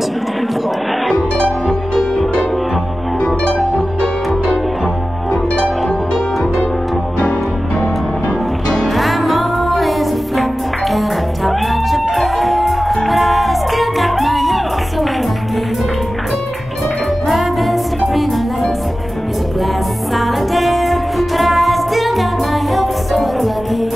Ireland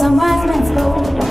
some wise men gold.